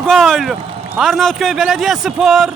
gol. Arnavutköy Belediyespor.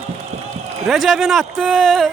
Recep'in attığı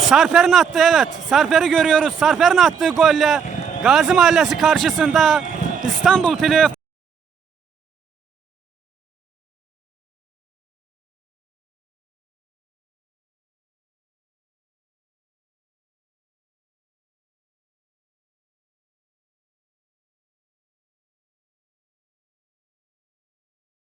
Sarper'in attığı evet. Sarper'i görüyoruz. Sarper'in attığı golle Gazi Mahallesi karşısında İstanbul Playoff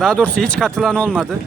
daha doğrusu hiç katılan olmadı.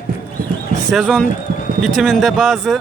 Sezon bitiminde bazı